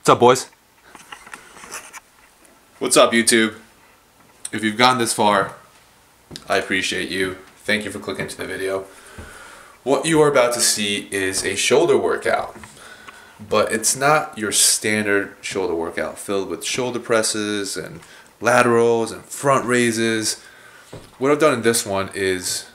What's up, boys? What's up, YouTube? If you've gotten this far, I appreciate you. Thank you for clicking to the video. What you are about to see is a shoulder workout, but it's not your standard shoulder workout filled with shoulder presses and laterals and front raises. What I've done in this one is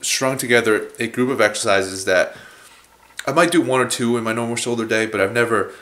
strung together a group of exercises that I might do one or two in my normal shoulder day, but I've never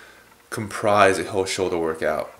comprised a whole shoulder workout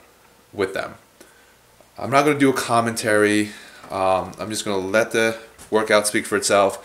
with them. I'm not going to do a commentary. Um, I'm just going to let the workout speak for itself.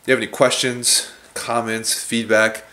If you have any questions, comments, feedback,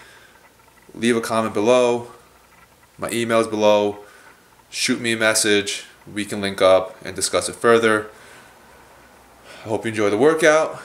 leave a comment below. My email is below. Shoot me a message. We can link up and discuss it further. I hope you enjoy the workout.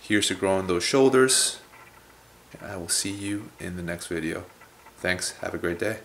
Here's to growing those shoulders. And I will see you in the next video. Thanks. Have a great day.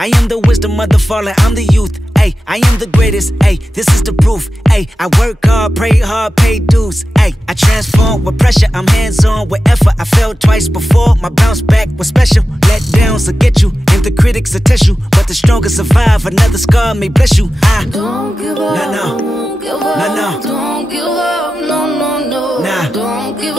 I am the wisdom of the fallen, I'm the youth. Ay, I am the greatest, ay, this is the proof. Ay, I work hard, pray hard, pay dues. Ay, I transform with pressure, I'm hands on with effort. I fell twice before, my bounce back was special. Let downs will get you, and the critics will test you. But the strongest survive, another scar may bless you. I don't give up, no, no, don't give up, no, no, don't give up, no, no, no, nah, don't give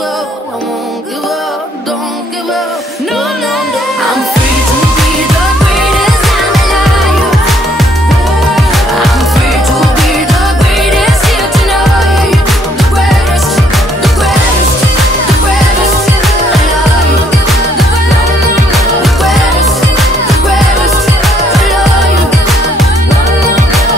up, I won't give up.